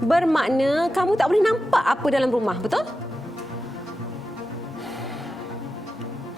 Bermakna kamu tak boleh nampak apa dalam rumah, betul?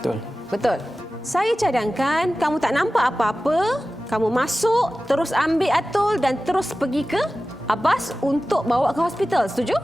Betul. Betul. Saya cadangkan kamu tak nampak apa-apa, kamu masuk, terus ambil Atul dan terus pergi ke Abbas untuk bawa ke hospital. Setuju?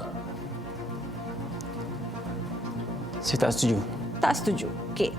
Saya tak setuju. Tak setuju. Okey.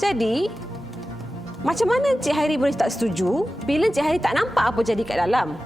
Jadi, macam mana Encik Hairi boleh tak setuju bila Encik Hairi tak nampak apa jadi kat dalam?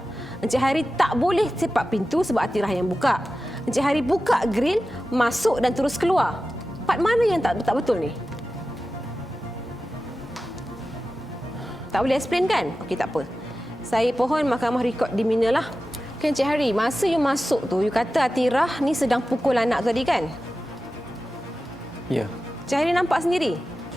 Encik Hairi tak boleh sepak pintu sebab Atirah yang buka. Encik Hairi buka grill, masuk dan terus keluar. Part mana yang tak, tak betul ni? Tak boleh explain kan? Okey, tak apa. Saya pohon mahkamah rekod di Mina lah. Okay, Encik Hari, masa you masuk tu, you kata Atirah ni sedang pukul anak tadi kan? Ya. Encik Hari nampak sendiri?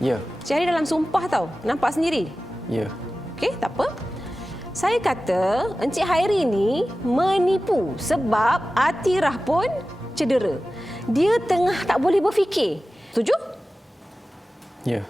Ya. Encik Hari dalam sumpah tau, nampak sendiri? Ya. Okey, tak apa. Saya kata Encik Hairi ni menipu sebab Atirah pun cedera. Dia tengah tak boleh berfikir. Setuju? Ya.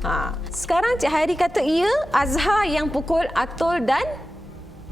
Ha. Sekarang Encik Hairi kata ia Azhar yang pukul Atul dan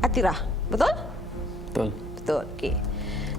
Atirah. Betul? Betul. Betul. Okey.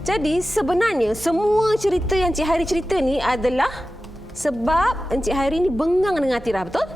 Jadi sebenarnya semua cerita yang Encik Hairi cerita ni adalah sebab Encik Hairi ni bengang dengan Atirah, betul?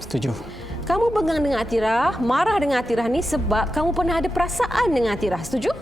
Setuju. Kamu bengang dengan Atirah, marah dengan Atirah ni sebab kamu pernah ada perasaan dengan Atirah. Setuju?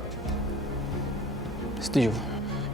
Setuju.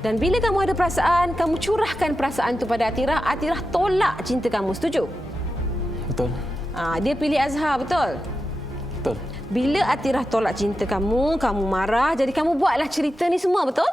Dan bila kamu ada perasaan, kamu curahkan perasaan tu pada Atirah, Atirah tolak cinta kamu. Setuju? Betul. Ha, dia pilih Azhar, betul? Betul. Bila Atirah tolak cinta kamu, kamu marah, jadi kamu buatlah cerita ni semua, betul?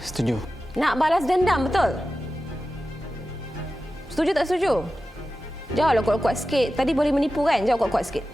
Setuju. Nak balas dendam, betul? Setuju tak setuju? Jawablah kuat-kuat sikit. Tadi boleh menipu kan? Jawab kuat-kuat sikit.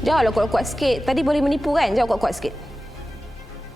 Jawablah kuat-kuat sikit. Tadi boleh menipu kan? Jawab kuat-kuat sikit.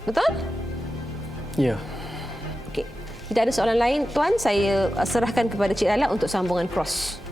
Betul? Ya. Okey. Tidak ada soalan lain, Tuan. Saya serahkan kepada Cik Lala untuk sambungan cross.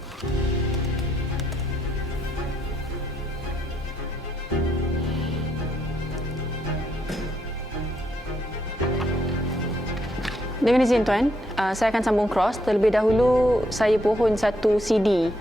Dengan izin Tuan, uh, saya akan sambung cross. Terlebih dahulu, saya pohon satu CD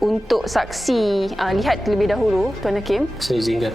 untuk saksi uh, lihat terlebih dahulu, Tuan Hakim. Saya izinkan.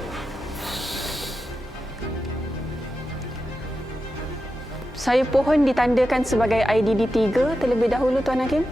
Saya pohon ditandakan sebagai IDD 3 terlebih dahulu, Tuan Hakim.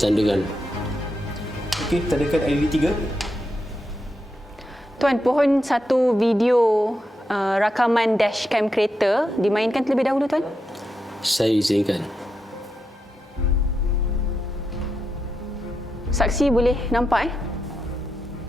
Tandakan. Okey, tandakan ID 3. Tuan, pohon satu video uh, rakaman dashcam kereta dimainkan terlebih dahulu, Tuan. Saya izinkan. Saksi boleh nampak eh?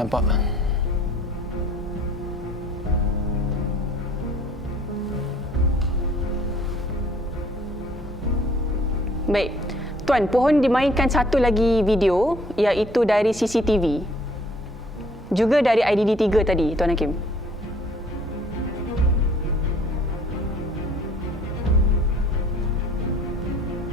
Nampak. Baik. Tuan, pohon dimainkan satu lagi video iaitu dari CCTV. Juga dari IDD 3 tadi, Tuan Hakim.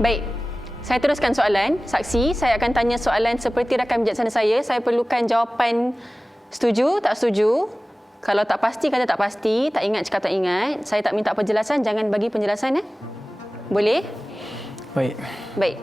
Baik. Saya teruskan soalan. Saksi, saya akan tanya soalan seperti rakan bijaksana saya. Saya perlukan jawapan setuju, tak setuju. Kalau tak pasti, kata tak pasti. Tak ingat, cakap tak ingat. Saya tak minta penjelasan, jangan bagi penjelasan. Eh? Boleh? Baik. Baik.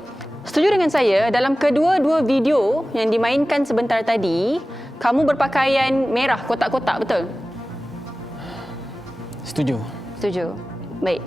Setuju dengan saya, dalam kedua-dua video yang dimainkan sebentar tadi, kamu berpakaian merah kotak-kotak, betul? Setuju. Setuju. Baik.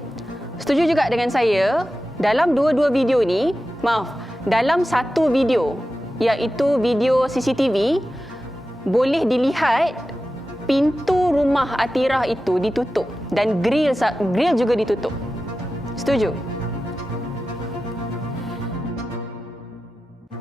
Setuju juga dengan saya, dalam dua-dua video ni, maaf, dalam satu video, iaitu video CCTV, boleh dilihat pintu rumah Atirah itu ditutup dan grill grill juga ditutup. Setuju?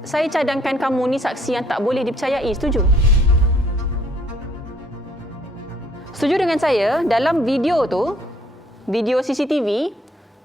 Saya cadangkan kamu ni saksi yang tak boleh dipercayai. Setuju? Setuju dengan saya, dalam video tu, video CCTV,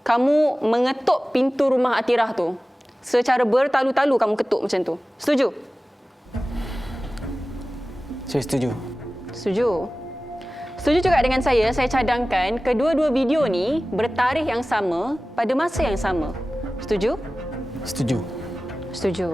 kamu mengetuk pintu rumah Atirah tu. Secara bertalu-talu kamu ketuk macam tu. Setuju? Saya setuju. Setuju. Setuju juga dengan saya, saya cadangkan kedua-dua video ni bertarikh yang sama pada masa yang sama. Setuju? Setuju. Setuju.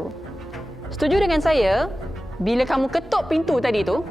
Setuju dengan saya, bila kamu ketuk pintu tadi tu,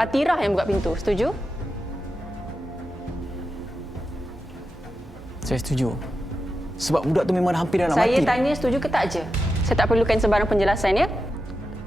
Atirah yang buka pintu. Setuju? Saya setuju. Sebab budak tu memang hampir dah nak Saya mati. dah. tanya setuju ke tak je? Saya tak perlukan sebarang penjelasan ya.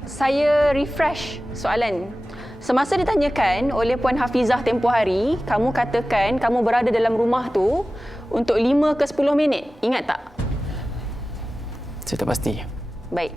Saya refresh soalan. Semasa ditanyakan oleh Puan Hafizah tempoh hari, kamu katakan kamu berada dalam rumah tu untuk 5 ke 10 minit. Ingat tak? Saya tak pasti. Baik.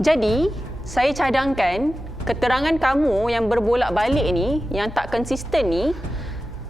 Jadi, saya cadangkan keterangan kamu yang berbolak-balik ni, yang tak konsisten ni,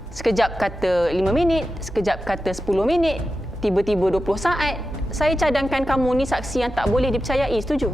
sekejap kata 5 minit, sekejap kata 10 minit, tiba-tiba 20 saat. Saya cadangkan kamu ni saksi yang tak boleh dipercayai. Setuju?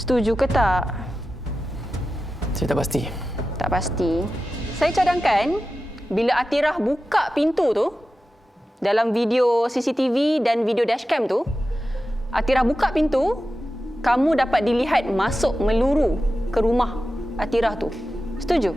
Setuju ke tak? Saya tak pasti. Tak pasti. Saya cadangkan bila Atirah buka pintu tu dalam video CCTV dan video dashcam tu, Atirah buka pintu, kamu dapat dilihat masuk meluru ke rumah Atirah tu. Setuju?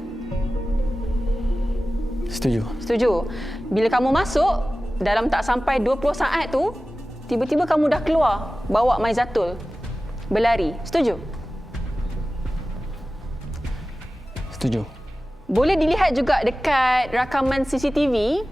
Setuju. Setuju. Bila kamu masuk, dalam tak sampai 20 saat tu, tiba-tiba kamu dah keluar bawa Maizatul berlari. Setuju? Setuju. Boleh dilihat juga dekat rakaman CCTV.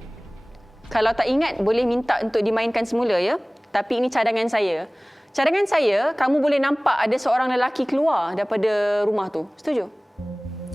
Kalau tak ingat, boleh minta untuk dimainkan semula ya. Tapi ini cadangan saya. Cadangan saya, kamu boleh nampak ada seorang lelaki keluar daripada rumah tu. Setuju?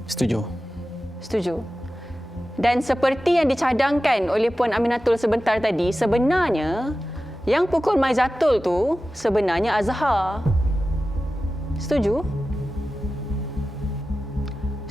Setuju. Setuju. Dan seperti yang dicadangkan oleh Puan Aminatul sebentar tadi, sebenarnya yang pukul Maizatul tu sebenarnya Azhar. Setuju?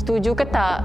Setuju ke tak?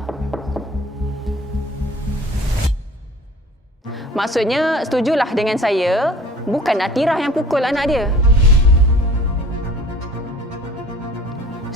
Maksudnya, setujulah dengan saya, bukan Atirah yang pukul anak dia.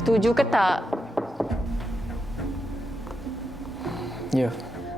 Setuju ke tak? Ya.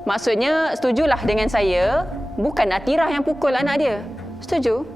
Maksudnya, setujulah dengan saya, bukan Atirah yang pukul anak dia. Setuju?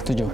Setuju.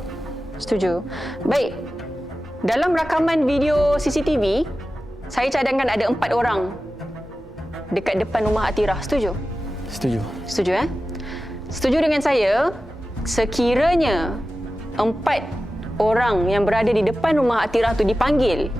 Setuju. Baik. Dalam rakaman video CCTV, saya cadangkan ada empat orang dekat depan rumah Atirah. Setuju? Setuju. Setuju eh? Setuju dengan saya, sekiranya empat orang yang berada di depan rumah Atirah tu dipanggil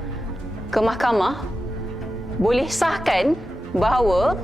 ke mahkamah, boleh sahkan bahawa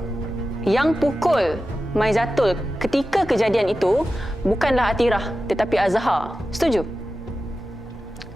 yang pukul Maizatul ketika kejadian itu bukanlah Atirah tetapi Azhar. Setuju?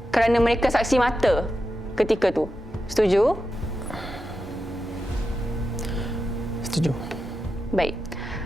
Kerana mereka saksi mata ketika tu. Setuju? Setuju. Baik.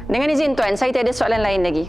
Dengan izin tuan, saya tiada soalan lain lagi.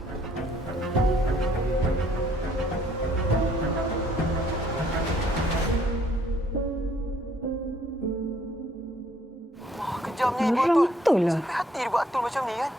Orang Atul. betul lah. Sampai hati dia buat Atul macam ni kan?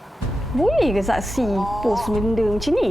Boleh ke saksi post benda macam ni?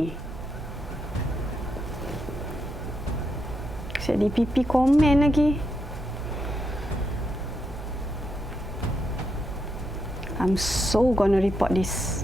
Saya DPP komen lagi. I'm so gonna report this.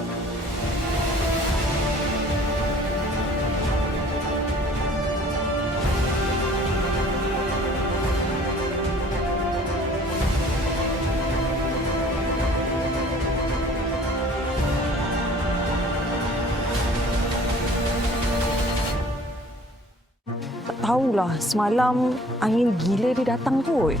Tahulah, semalam angin gila dia datang kot.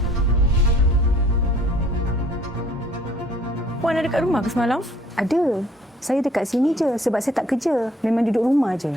Puan ada kat rumah ke semalam? Ada. Saya dekat sini je sebab saya tak kerja. Memang duduk rumah je.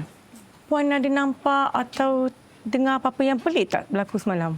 Puan ada nampak atau dengar apa-apa yang pelik tak berlaku semalam?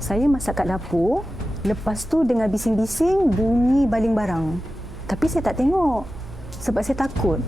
Saya masak kat dapur. Lepas tu dengar bising-bising bunyi baling barang. Tapi saya tak tengok. Sebab saya takut.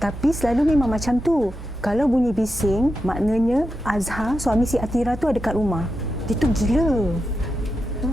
Tapi selalu memang macam tu. Kalau bunyi bising, maknanya Azhar, suami si Atira tu ada kat rumah. Dia tu gila.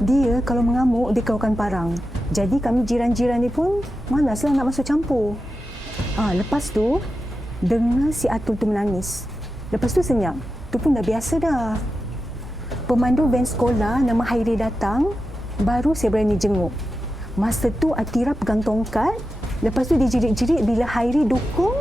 Dia kalau mengamuk, dia keluarkan parang. Jadi kami jiran-jiran ni pun malaslah nak masuk campur. Ah, lepas tu, dengar si Atul tu menangis. Lepas tu senyap. Tu pun dah biasa dah. Pemandu van sekolah nama Hairi datang, baru saya berani jenguk. Masa tu Atira pegang tongkat, lepas tu dia jerit-jerit bila Hairi dukung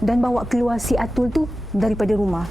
dan bawa keluar si Atul tu daripada rumah.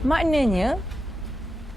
Maknanya,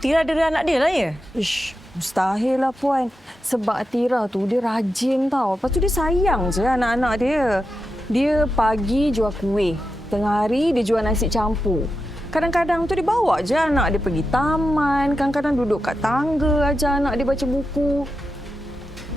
Tira ada anak dia lah ya? Ish, mustahil lah puan. Sebab Atira tu dia rajin tau. Lepas tu dia sayang je anak-anak dia. Dia pagi jual kuih. Tengah hari dia jual nasi campur. Kadang-kadang tu dia bawa je anak dia pergi taman. Kadang-kadang duduk kat tangga aja anak dia baca buku.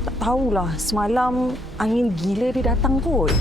Tak tahulah semalam angin gila dia datang kot.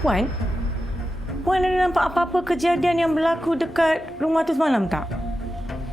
Puan, Puan ada nampak apa-apa kejadian yang berlaku dekat rumah tu semalam tak?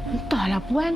Entahlah puan.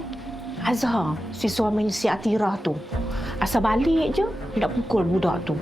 Azhar, si suami si Atira tu. Asal balik je, nak pukul budak tu.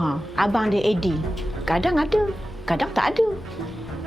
Ha, abang dia Eddie. Kadang ada, kadang tak ada.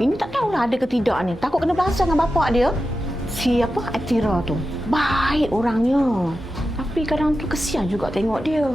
Ini tak tahulah ada ke tidak ni. Takut kena bahasa dengan bapak dia. Si apa Atira tu. Baik orangnya. Tapi kadang tu kesian juga tengok dia.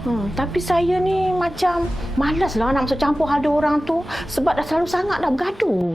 Hmm, tapi saya ni macam malaslah nak masuk campur hal dia orang tu sebab dah selalu sangat dah bergaduh.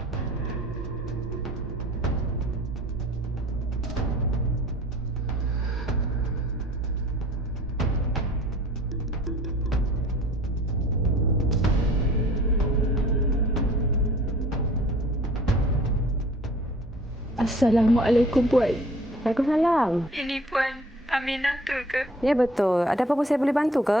Assalamualaikum puan. Waalaikumsalam. Ini puan Aminah tu ke? Ya betul. Ada apa-apa saya boleh bantu ke?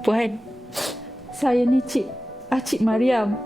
Puan, saya ni Cik Acik Mariam.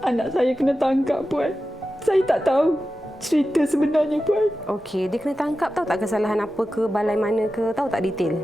Anak saya kena tangkap puan. Saya tak tahu cerita sebenarnya puan. Okey, dia kena tangkap tahu tak kesalahan apa ke, balai mana ke, tahu tak detail?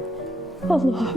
Allah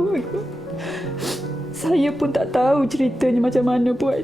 Saya pun tak tahu ceritanya macam mana puan.